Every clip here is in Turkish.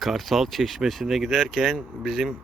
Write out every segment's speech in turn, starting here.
Kartal Çeşmesi'ne giderken bizim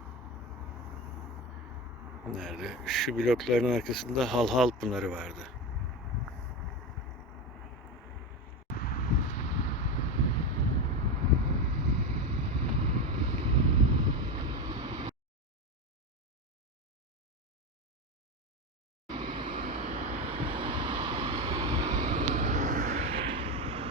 nerede? Şu blokların arkasında Halhal Pınarı vardı.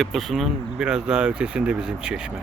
Deposunun biraz daha ötesinde bizim çeşme.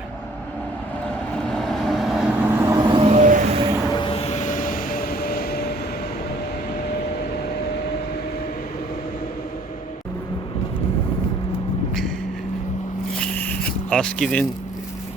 ASKİ'nin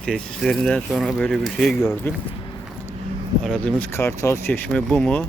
tesislerinden sonra böyle bir şey gördüm. Aradığımız Kartal Çeşme bu mu?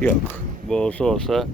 Yok. Bu olsa olsa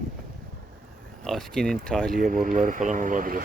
ASKİ'nin tahliye boruları falan olabilir.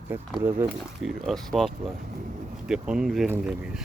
Fakat burada bir asfalt var. Deponun üzerinde miyiz?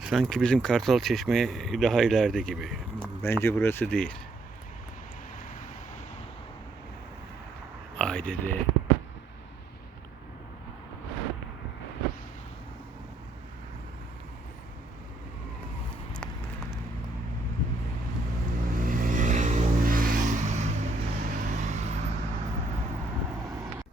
Sanki bizim Kartal Çeşme daha ileride gibi. Bence burası değil. Ay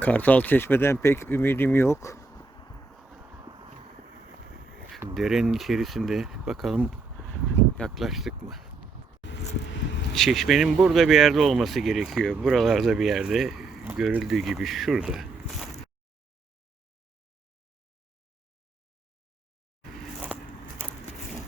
Kartal Çeşme'den pek ümidim yok. Şu derenin içerisinde bakalım yaklaştık mı? Çeşmenin burada bir yerde olması gerekiyor. Buralarda bir yerde görüldüğü gibi şurada.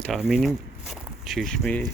Tahminim çeşmeyi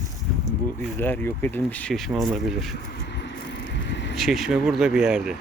bu izler yok edilmiş çeşme olabilir. Çeşme burada bir yerde.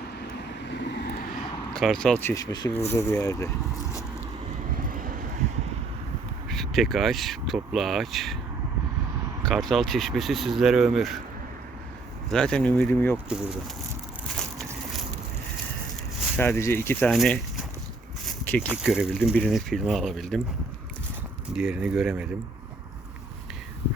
Kartal Çeşmesi burada bir yerde. Şu tek ağaç, toplu ağaç. Kartal Çeşmesi sizlere ömür. Zaten ümidim yoktu burada. Sadece iki tane keklik görebildim. Birini filme alabildim. Diğerini göremedim.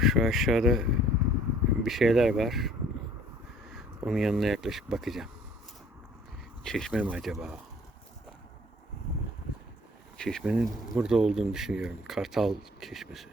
Şu aşağıda bir şeyler var. Onun yanına yaklaşıp bakacağım. Çeşme mi acaba? Çeşmenin burada olduğunu düşünüyorum. Kartal Çeşmesi.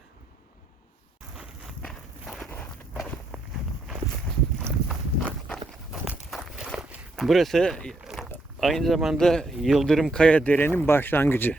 Burası aynı zamanda Yıldırım Kaya Dere'nin başlangıcı.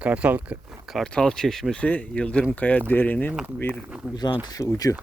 Kartal Kartal Çeşmesi Yıldırımkaya Dere'nin bir uzantısı ucu.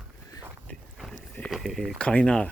Ee, kaynağı.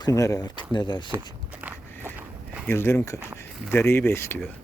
Pınarı artık ne dersek. Yıldırım dereyi besliyor.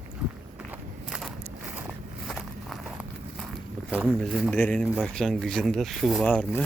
Bakalım bizim derenin başlangıcında su var mı?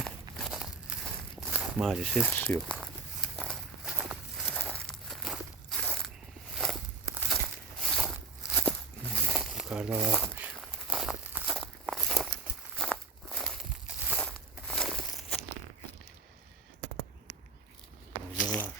Maalesef su yok. Yukarıda varmış. Burada var.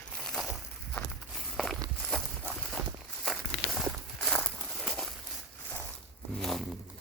Hmm.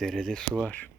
Derede su var.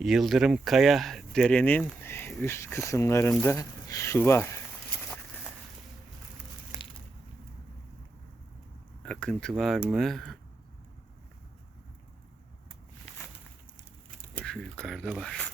Yıldırım Kaya derenin üst kısımlarında su var. Akıntı var mı? Şu yukarıda var.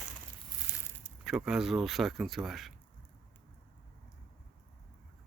Çok az da olsa akıntı var.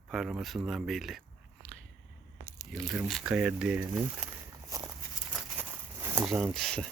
Parlamasından belli. Yıldırım Kaya Dere'nin uzantısı.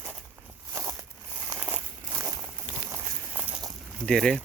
Dere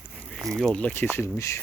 yolla kesilmiş.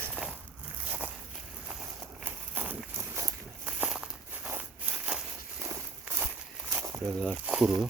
Buralar kuru.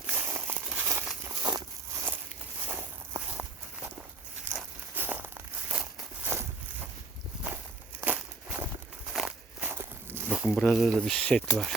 Bakın burada da bir set var.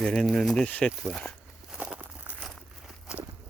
Derenin önünde set var.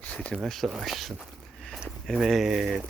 Seti nasıl açsın? Evet.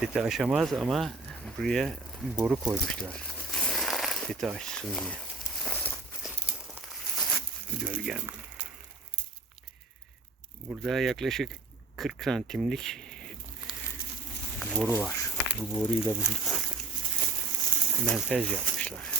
Seti aşamaz ama buraya boru koymuşlar. Seti açsın diye. Gölgem. Burada yaklaşık 40 santimlik boru var. Bu boruyu da bir menfez yapmışlar.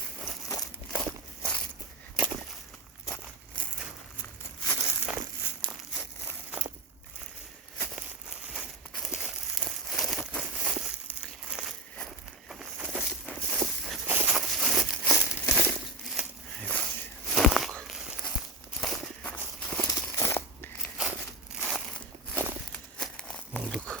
Olduk.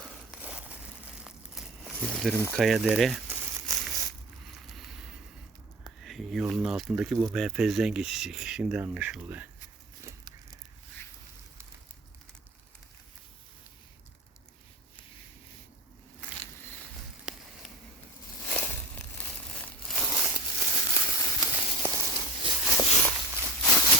Yıldırım Kaya Dere. Yolun altındaki bu menfezden geçecek. Şimdi anlaşıldı.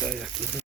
Kaydı ayakları.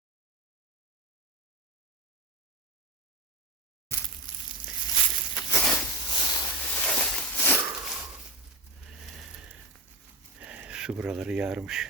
Su buraları yarmış.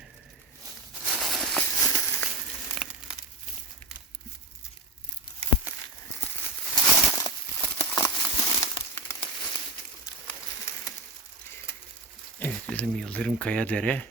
Evet bizim Yıldırım Kaya Dere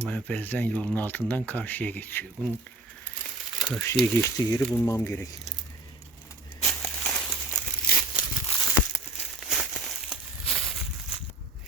bu menfezden yolun altından karşıya geçiyor. Bunun karşıya geçtiği yeri bulmam gerekiyor.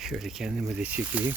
Şöyle kendimi de çekeyim.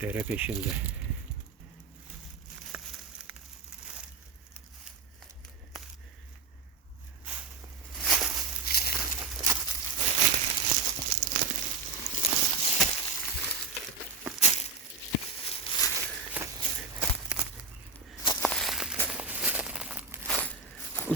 Dere peşinde.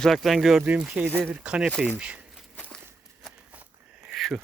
Uzaktan gördüğüm şey de bir kanepeymiş. Şu.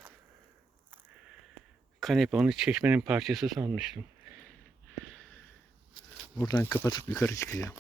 Kanepe onu çeşmenin parçası sanmıştım. Buradan kapatıp yukarı çıkacağım.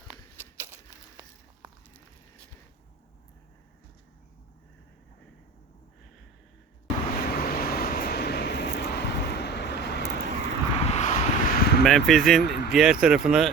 Menfezin diğer tarafına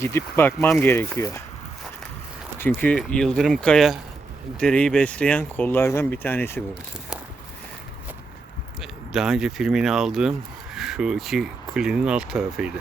gidip bakmam gerekiyor. Çünkü Yıldırım Kaya dereyi besleyen kollardan bir tanesi burası. Daha önce filmini aldığım şu iki kulenin alt tarafıydı.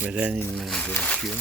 Düşmeden inmem gerekiyor.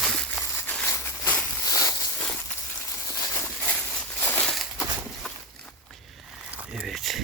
Evet.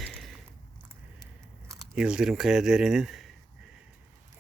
Yıldırım Kaya Dere'nin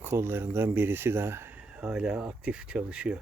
kollarından birisi daha hala aktif çalışıyor.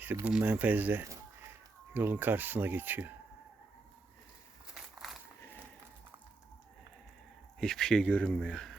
İşte bu menfezde yolun karşısına geçiyor. Hiçbir şey görünmüyor.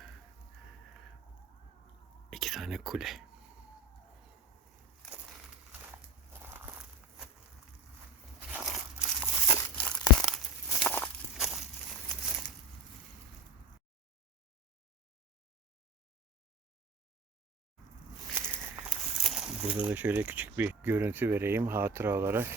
İki tane kule. Burada da şöyle küçük bir görüntü vereyim hatıra olarak.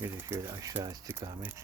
Bir de şöyle aşağı istikamet.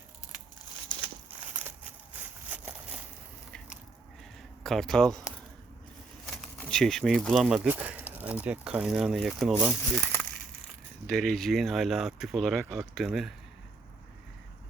Kartal çeşmeyi bulamadık. Ancak kaynağına yakın olan bir dereciğin hala aktif olarak aktığını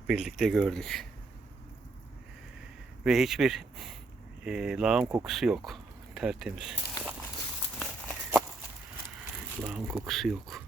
birlikte gördük. Ve hiçbir e, lağım kokusu yok. Tertemiz. Lağım kokusu yok.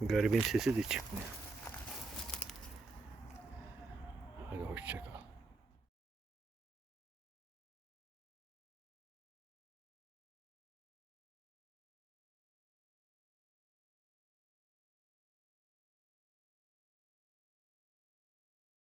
Garibin sesi de çıkmıyor.